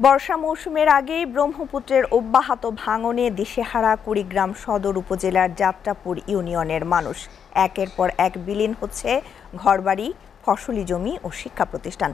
বর্ষা মৌসুমের আগেই ব্রহ্মপুত্রের অব্যাহত ভাঙনে দিশেহারা কুড়িগ্রাম সদর উপজেলার যাত্রাপুর ইউনিয়নের মানুষ। একের পর এক বিলীন হচ্ছে ঘরবাড়ি, ফসলি জমি ও শিক্ষা প্রতিষ্ঠান।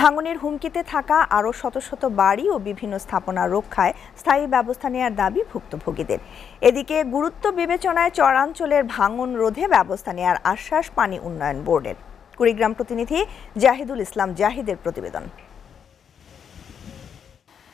ভাঙনের হুমকিতে থাকা আরও শত শত বাড়ি ও বিভিন্ন স্থাপনা রক্ষায় স্থায়ী ব্যবস্থা নেওয়ার দাবি ভুক্তভোগীদের। এদিকে গুরুত্ব বিবেচনায় চরাঞ্চলের ভাঙন রোধে ব্যবস্থা নেওয়ার আশ্বাস পানি উন্নয়ন বোর্ডের। কুড়িগ্রাম প্রতিনিধি জাহিদুল ইসলাম জাহিদের প্রতিবেদন।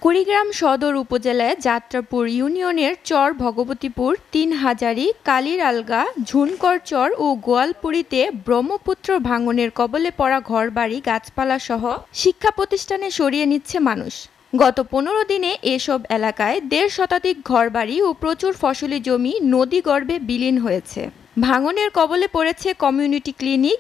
কুড়িগ্রাম সদর উপজেলায় যাত্রাপুর ইউনিয়নের চর ভগবতীপুর তিন হাজারি কালির আলগা ঝুনকর চর ও গোয়ালপুরীতে ব্রহ্মপুত্র ভাঙনের কবলে পড়া ঘরবাড়ি, গাছপালা সহ শিক্ষা প্রতিষ্ঠানে সরিয়ে নিচ্ছে মানুষ। গত পনেরো দিনে এসব এলাকায় দেড় শতাধিক ঘরবাড়ি ও প্রচুর ফসলি জমি নদী গর্ভে বিলীন হয়েছে। ভাঙনের কবলে পড়েছে কমিউনিটি ক্লিনিক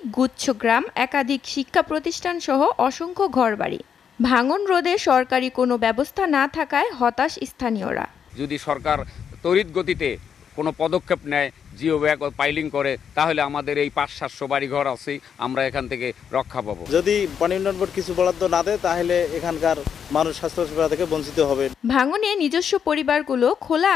গুচ্ছগ্রাম একাধিক শিক্ষা প্রতিষ্ঠান সহ অসংখ্য ঘরবাড়ি। ভাঙন রোধে সরকারি কোনো ব্যবস্থা না থাকায় হতাশ স্থানীয়রা। যদি সরকার তড়িৎ গতিতে কোনো পদক্ষেপ নেয় জিও ব্যাগ পাইলিং করে তাহলে আমাদের এই পাঁচ সাতশো বাড়ি ঘর আছে আমরা এখান থেকে রক্ষা পাবো। যদি পানি উন্নয়ন বোর্ড কিছু বরাদ্দ না দেয় তাহলে এখানকার মানুষ স্বাস্থ্যসেবা থেকে বঞ্চিত হবে। ভাঙনে নিজস্ব পরিবারগুলো খোলা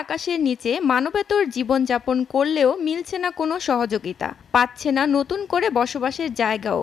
আকাশের নিচে মানবেতর জীবনযাপন করলেও মিলছে না কোনো সহযোগিতা পাচ্ছে না নতুন করে বসবাসের জায়গাও।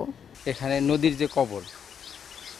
এখানে নদীর যে কবর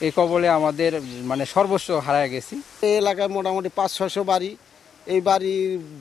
এই কবলে আমাদের মানে সর্বস্ব হারায় গেছি। এই এলাকায় মোটামুটি পাঁচ ছশো বাড়ি। এই বাড়ি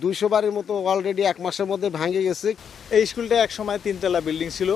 দুইশো বাড়ির মতো অলরেডি এক মাসের মধ্যে ভাঙে গেছে। এই স্কুলটা এক সময় তিনতলা বিল্ডিং ছিল।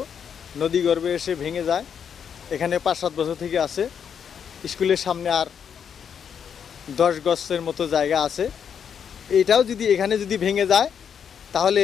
নদী গর্ভে এসে ভেঙে যায়। এখানে পাঁচ সাত বছর থেকে আছে। স্কুলের সামনে আর দশ গছের মতো জায়গা আছে। এটাও যদি এখানে যদি ভেঙে যায় তাহলে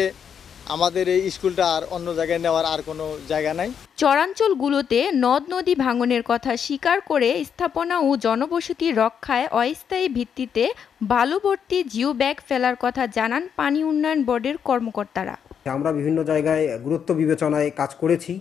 আমাদের এই স্কুলটা আর অন্য জায়গায় নেওয়ার আর কোনো জায়গা নাই। চরাঞ্চলগুলোতে নদ নদী ভাঙনের কথা স্বীকার করে স্থাপনা ও জনবসতি রক্ষায় অস্থায়ী ভিত্তিতে বালুভর্তি জিও ব্যাগ ফেলার কথা জানান পানি উন্নয়ন বোর্ডের কর্মকর্তারা। আমরা বিভিন্ন জায়গায় গুরুত্ব বিবেচনায় কাজ করেছি।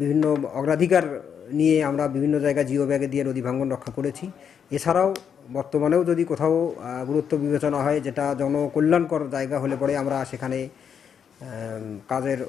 বিভিন্ন অগ্রাধিকার নিয়ে আমরা বিভিন্ন জায়গায় জিও ব্যাগে দিয়ে নদী ভাঙ্গন রক্ষা করেছি। এছাড়াও বর্তমানেও যদি কোথাও গুরুত্ব বিবেচনা হয় যেটা জনকল্যাণকর জায়গা হলে পরে আমরা সেখানে কাজের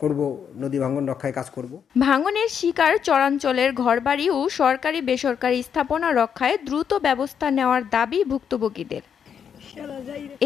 করব নদী ভাঙ্গন রক্ষায় কাজ করব। ভাঙনের শিকার চরাঞ্চলের ঘরবাড়ি ও সরকারি বেসরকারি স্থাপনা রক্ষায় দ্রুত ব্যবস্থা নেওয়ার দাবি ভুক্তভোগীদের।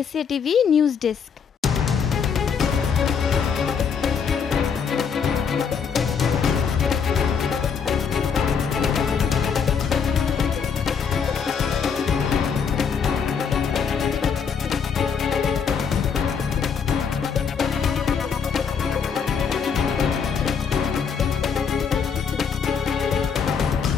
SA TV news desk.